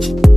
you.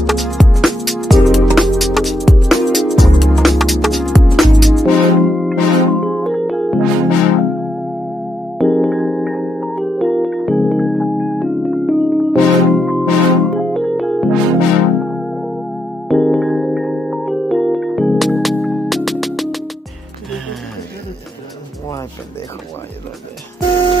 Guay, pendejo, dale.